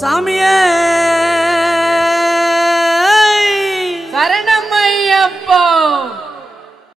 சாமியே